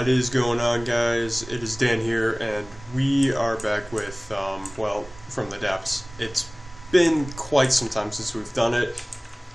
What is going on, guys? It is Dan here, and we are back with, um, well, From the Depths. It's been quite some time since we've done it,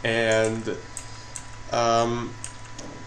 and, um,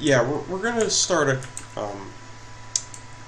yeah, we're, we're gonna start a, um,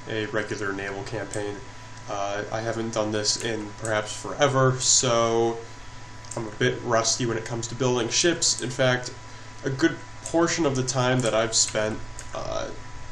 a regular naval campaign. Uh, I haven't done this in perhaps forever, so I'm a bit rusty when it comes to building ships. In fact, a good portion of the time that I've spent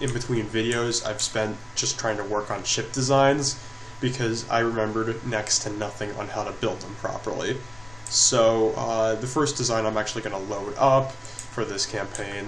in between videos, I've spent just trying to work on ship designs because I remembered next to nothing on how to build them properly. So uh, the first design I'm actually going to load up for this campaign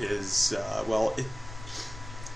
is, uh, well, it,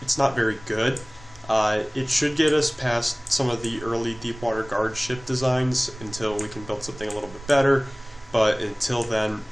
it's not very good. Uh, it should get us past some of the early Deepwater Guard ship designs until we can build something a little bit better, but until then,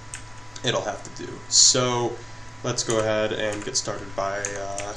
it'll have to do. So let's go ahead and get started by uh,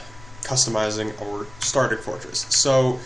customizing our starting fortress. So,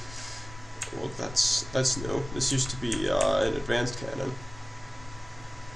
well, that's that's new. This used to be uh, an advanced cannon.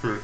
Hmm.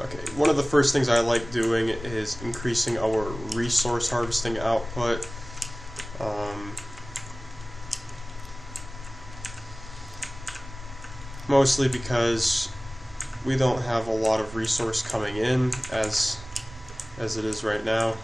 Okay, one of the first things I like doing is increasing our resource harvesting output. Um, mostly because we don't have a lot of resource coming in as as it is right now.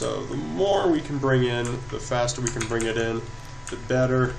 So the more we can bring in, the faster we can bring it in, the better.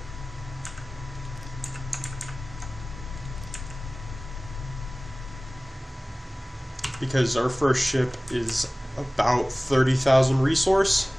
Because our first ship is about 30,000 resource.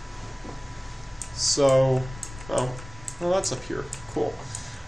So, oh, well that's up here. Cool.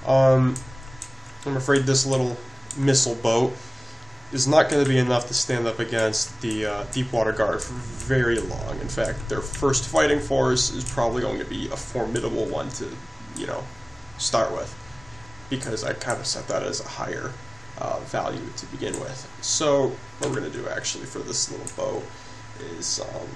Um, I'm afraid this little missile boat is not going to be enough to stand up against the uh, Deepwater Guard for very long. In fact, their first fighting force is probably going to be a formidable one to, you know, start with, because I kind of set that as a higher uh, value to begin with. So what we're going to do actually for this little boat is um,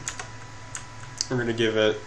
we're going to give it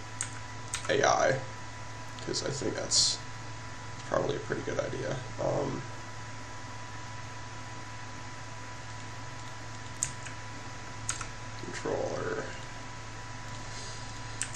AI, because I think that's probably a pretty good idea. Um,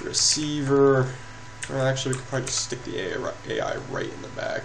receiver. Actually, we could probably just stick the AI right in the back.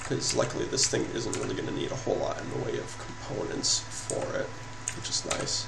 Because luckily this thing isn't really going to need a whole lot in the way of components for it, which is nice.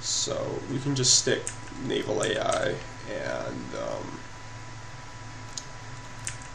So we can just stick naval AI and um,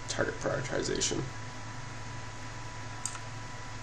target prioritization.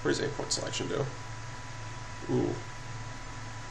Where's aim point selection do? Ooh,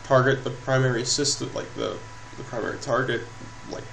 target the primary system, like the, the primary target, like.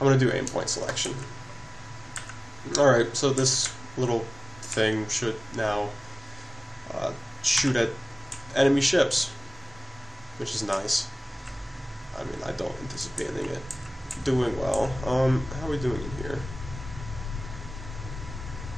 I'm going to do aim point selection. Alright, so this little thing should now uh, shoot at enemy ships, which is nice. I mean, I don't anticipate it doing well. Um, how are we doing in here?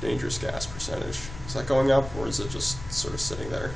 Dangerous gas percentage. Is that going up, or is it just sort of sitting there?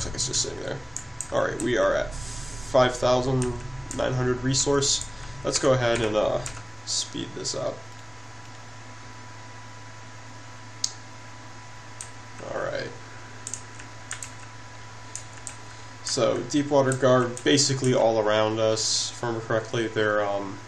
Looks like it's just sitting there. Alright, we are at 5,900 resource. Let's go ahead and uh, speed this up. Alright. So, Deepwater Guard basically all around us, if I remember correctly, their um,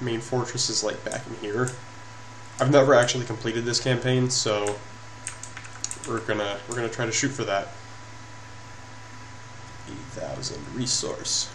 main fortress is like back in here. I've never actually completed this campaign, so we're gonna we're gonna try to shoot for that. 8,000 resource.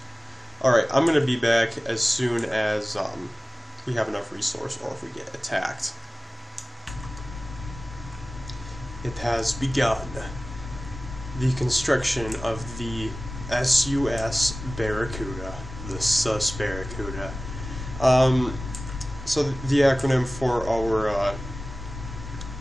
Alright, I'm going to be back as soon as um, we have enough resource or if we get attacked. It has begun. The construction of the SUS Barracuda, the SUS Barracuda. Um, so the acronym for our uh,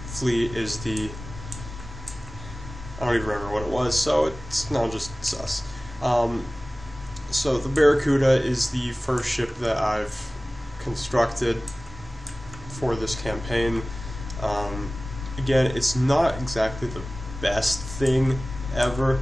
fleet is the I don't even remember what it was, so it's now just sus. Um, so the Barracuda is the first ship that I've constructed for this campaign. Um, again, it's not exactly the best thing ever.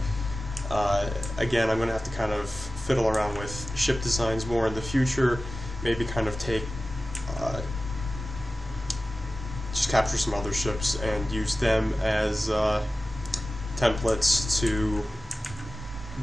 Uh, again, I'm going to have to kind of fiddle around with ship designs more in the future. Maybe kind of take, uh, just capture some other ships and use them as uh, templates to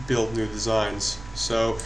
build new designs. So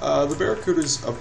uh, the Barracuda is a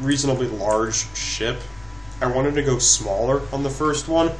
reasonably large ship. I wanted to go smaller on the first one,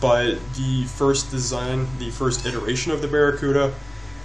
but the first design, the first iteration of the Barracuda,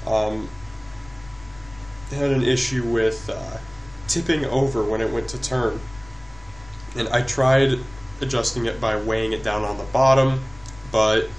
um, had an issue with uh, tipping over when it went to turn. And I tried adjusting it by weighing it down on the bottom, but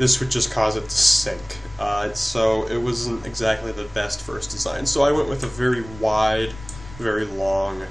this would just cause it to sink. Uh, so it wasn't exactly the best first design. So I went with a very wide, very long,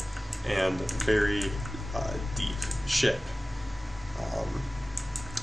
and very uh, deep ship. Um,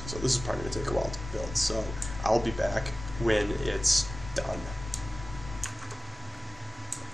so this is probably going to take a while to build. So I'll be back when it's done.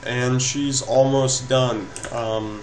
And she's almost done. Um,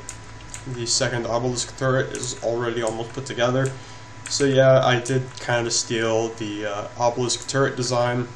the second obelisk turret is already almost put together. So yeah, I did kind of steal the uh, obelisk turret design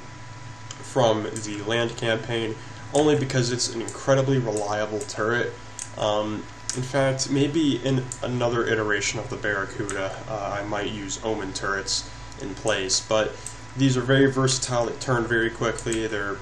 from the land campaign, only because it's an incredibly reliable turret. Um, in fact, maybe in another iteration of the Barracuda, uh, I might use Omen turrets in place, but these are very versatile, they turn very quickly, they're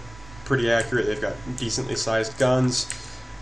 pretty accurate, they've got decently sized guns.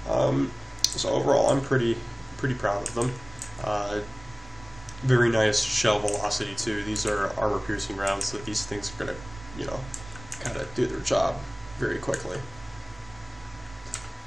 Um, so overall, I'm pretty pretty proud of them. Uh, very nice shell velocity too. These are armor piercing rounds, so these things are gonna, you know, kind of do their job very quickly.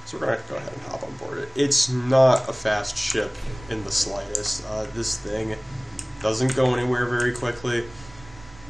So we're gonna go ahead and hop on board it. It's not a fast ship in the slightest. Uh, this thing doesn't go anywhere very quickly,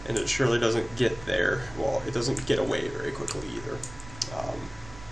and it surely doesn't get there. Well, it doesn't get away very quickly either. Um,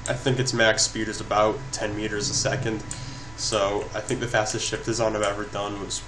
I think its max speed is about 10 meters a second. So I think the fastest ship design I've ever done was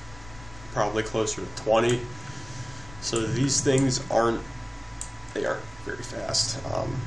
probably closer to 20. So these things aren't they aren't very fast. Um,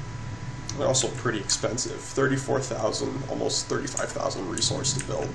they're also pretty expensive 34,000, almost 35,000 resource to build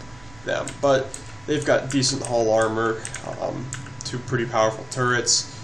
them. But they've got decent hull armor, um, two pretty powerful turrets,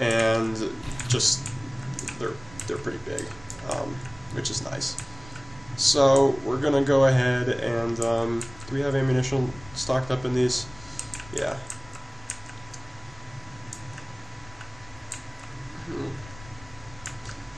and just they're they're pretty big, um, which is nice. So we're gonna go ahead and um, do we have ammunition stocked up in these? Yeah.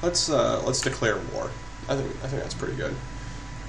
Let's uh, let's declare war. I think I think that's pretty good.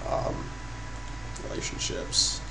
Um, relationships.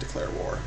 Declare war.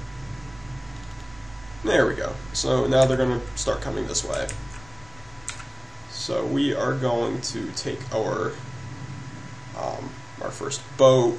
There we go. So now they're going to start coming this way. So we are going to take our um, our first boat,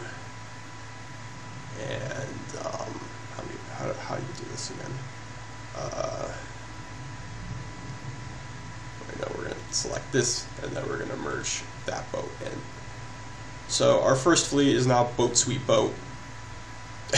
and um, how, do you, how, how do you do this again? Uh, I know we're going to select this, and then we're going to merge that boat in. So our first fleet is now Boat Sweet Boat,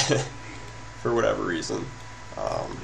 for whatever reason. Um,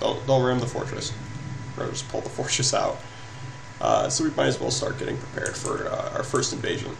Don't, don't ram the fortress. Or just pull the fortress out. Uh, so we might as well start getting prepared for uh, our first invasion.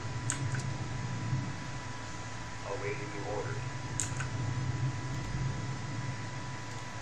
Awaiting the orders.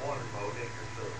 Water mode at your service.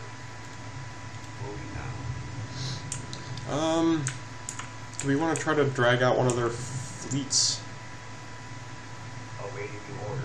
Moving now. Um, do we want to try to drag out one of their fleets? Awaiting the orders.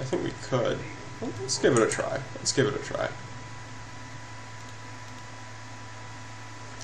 I think we could. Let's give it a try. Let's give it a try.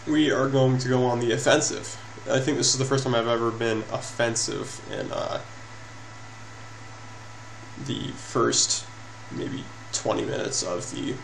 We are going to go on the offensive. I think this is the first time I've ever been offensive in uh, the first maybe 20 minutes of the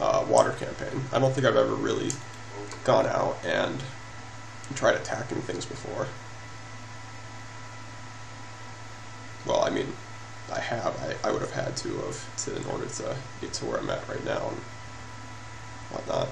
uh, water campaign. I don't think I've ever really gone out and tried attacking things before. Well, I mean, I have. I, I would have had to have to in order to get to where I'm at right now and whatnot.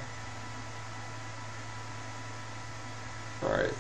Alright.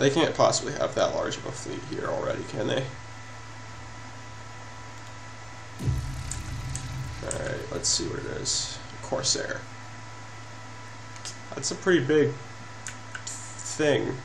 They can't possibly have that large of a fleet here already, can they? Alright, let's see what it is. Corsair. That's a pretty big thing.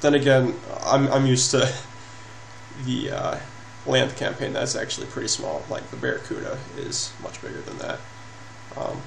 Then again, I'm, I'm used to the uh, land campaign that's actually pretty small. Like the Barracuda is much bigger than that. Um,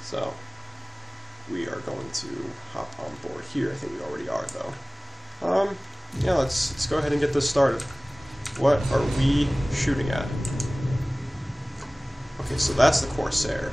so, we are going to hop on board here. I think we already are, though. Um, yeah, let's let's go ahead and get this started. What are we shooting at? Okay, so that's the Corsair.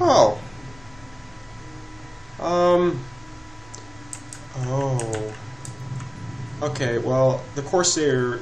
Oh. Um. Oh. Okay, well, the Corsair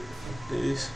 is,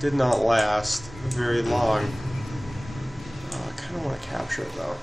did not last very long. I kind of want to capture it, though.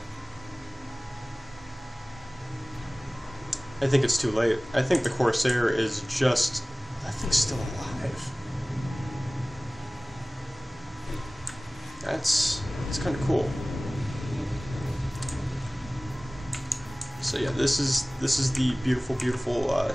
I think it's too late. I think the Corsair is just, I think, still alive. That's that's kind of cool. So yeah, this is this is the beautiful, beautiful. Uh,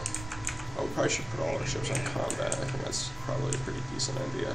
oh, we probably should put all our ships on combat. I think that's probably a pretty decent idea.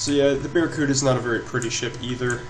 So yeah, the Barracuda is not a very pretty ship either.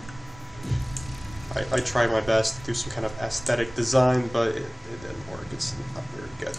I, I my best to do some kind of aesthetic design, but it, it didn't work. It's not very good.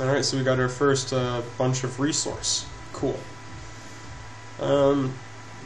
Alright, so we got our first uh, bunch of resource. Cool. Um,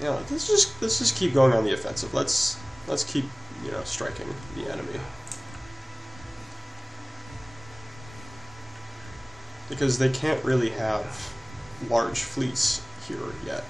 yeah, let's just let's just keep going on the offensive. Let's let's keep you know striking the enemy because they can't really have large fleets here yet.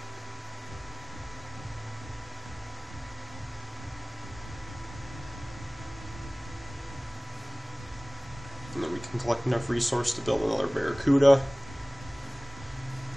And then we can collect enough resource to build another Barracuda.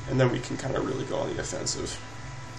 And then we can kind of really go on the offensive.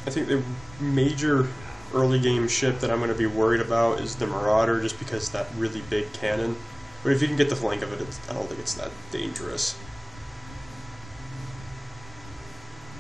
I think the major early game ship that I'm going to be worried about is the Marauder, just because that really big cannon. But if you can get the flank of it, I don't think it's that dangerous.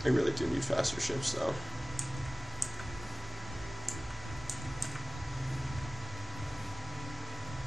I really do need faster ships, though.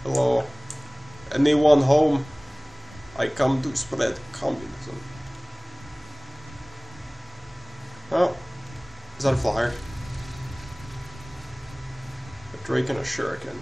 Hello. Anyone home? I come to spread communism. Oh. Is that a flyer? A Drake and a Shuriken.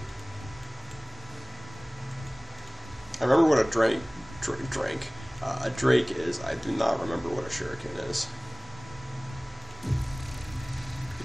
I remember what a Drake, Drake uh, a Drake is. I do not remember what a Shuriken is.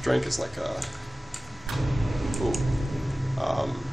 Drake is like a. Ooh. Um,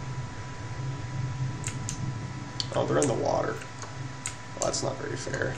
oh, they're in the water. Well, that's not very fair.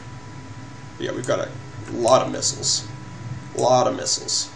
But yeah, we've got a lot of missiles. A lot of missiles.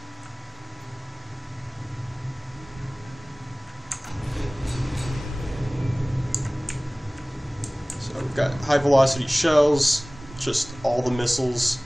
So we've got high velocity shells, just all the missiles.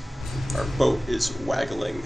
Our boat is waggling.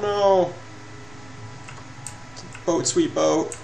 No! Boat, sweet boat.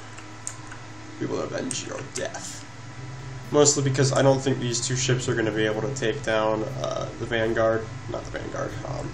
We will avenge your death. Mostly because I don't think these two ships are going to be able to take down uh, the Vanguard. Not the Vanguard. Um,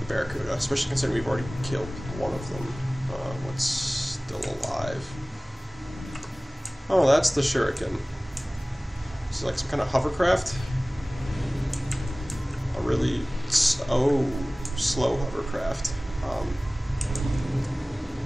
the Barracuda. Especially considering we've already killed one of them. Uh, what's still alive? Oh, that's the Shuriken. This is like some kind of hovercraft. A really oh slow hovercraft. Um,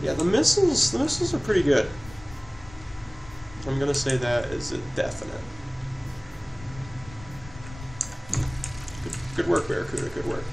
yeah, the missiles the missiles are pretty good. I'm gonna say that is a definite. Good, good work, Barracuda. Good work.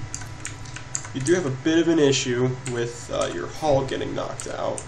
You do have a bit of an issue with uh, your hull getting knocked out.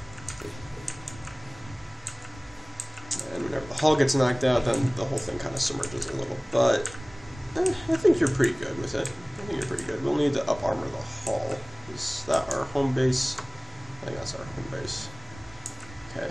And whenever the hull gets knocked out, then the whole thing kind of submerges a little. But eh, I think you're pretty good with it. Think you're pretty good. We'll need to up armor the hull. Is that our home base? I think that's our home base. Okay.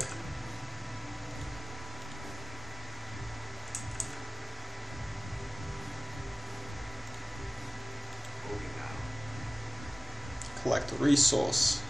Collect a resource.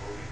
Moving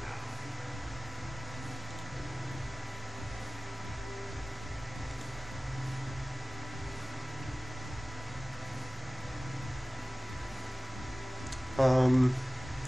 now. Um,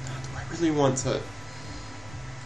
do I really want to?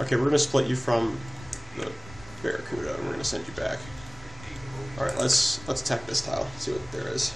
Okay, we're gonna split you from the Barracuda, and we're gonna send you back. All right, let's let's attack this tile. See what there is.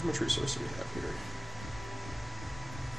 How much resource do we have here?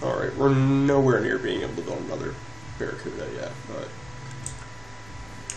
All right, we're nowhere near being able to build another Barracuda yet, but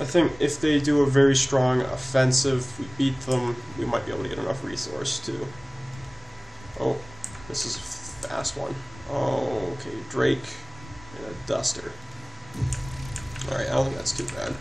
I think if they do a very strong offensive, we beat them, we might be able to get enough resource to. Oh, this is a fast one. Oh, okay, Drake and a Duster. Alright, I don't think that's too bad.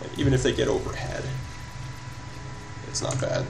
Like, even if they get overhead, it's not bad.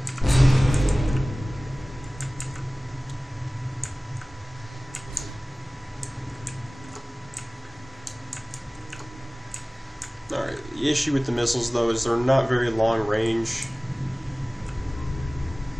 Alright, the issue with the missiles though is they're not very long range.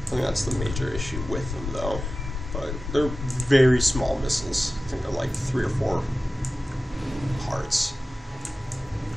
I think that's the major issue with them though. But they're very small missiles. I think they're like three or four parts.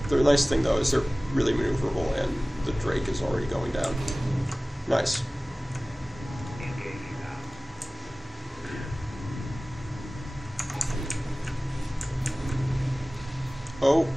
The nice thing though is they're really maneuverable and the Drake is already going down. Nice. Oh.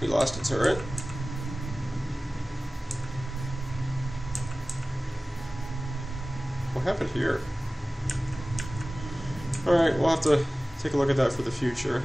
We lost a turret. What happened here? Alright, we'll have to take a look at that for the future.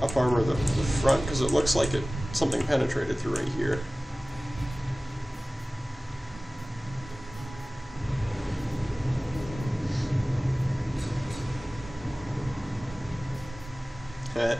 Up armor the, the front, because it looks like it something penetrated through right here. Heh.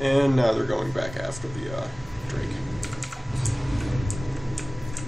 And now they're going back after the uh, Drake.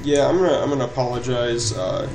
Yeah, I'm gonna I'm gonna apologize. Uh,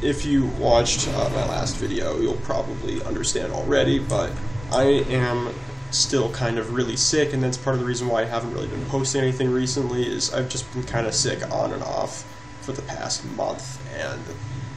if you watched uh, my last video, you'll probably understand already. But I am still kind of really sick, and that's part of the reason why I haven't really been posting anything recently. Is I've just been kind of sick on and off for the past month, and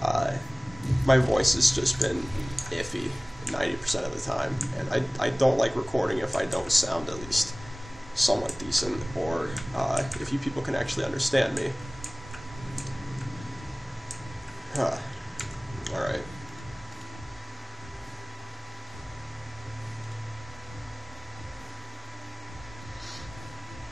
uh, my voice has just been iffy 90% of the time. And I, I don't like recording if I don't sound at least somewhat decent, or uh, if you people can actually understand me. Huh. Alright.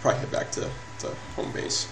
Probably head back to, to home base.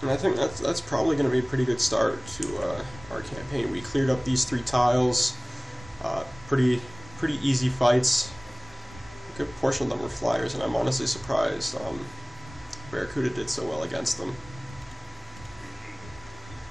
And I think that's that's probably going to be a pretty good start to uh, our campaign. We cleared up these three tiles, uh, pretty pretty easy fights. A good portion of them were flyers, and I'm honestly surprised um, Barracuda did so well against them.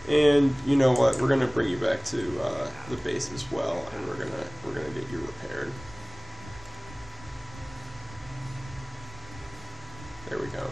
And you know what? We're gonna bring you back to uh, the base as well, and we're gonna we're gonna get you repaired. There we go.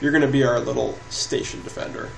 You're going to be our little station defender.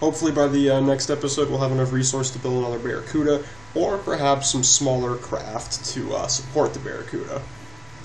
Hopefully, by the uh, next episode, we'll have enough resource to build another Barracuda, or perhaps some smaller craft to uh, support the Barracuda.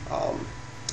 Um,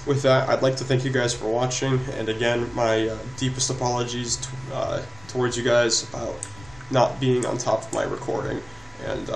with that, I'd like to thank you guys for watching, and again, my uh, deepest apologies t- uh, towards you guys about not being on top of my recording, and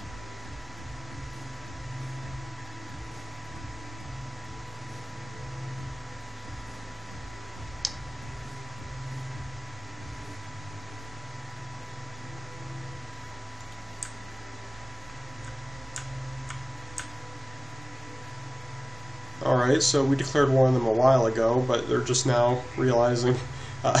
so we declared war on them a while ago, but they're just now realizing uh,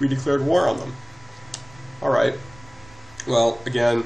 we declared war on them. Alright, well, again,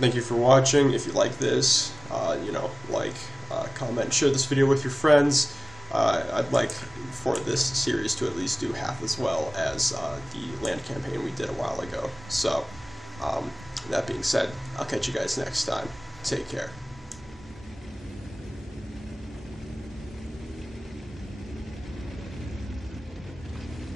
thank you for watching. If you like this, uh, you know, like, uh, comment, share this video with your friends. Uh, I'd like for this series to at least do half as well as uh, the land campaign we did a while ago. So, um, that being said, I'll catch you guys next time. Take care.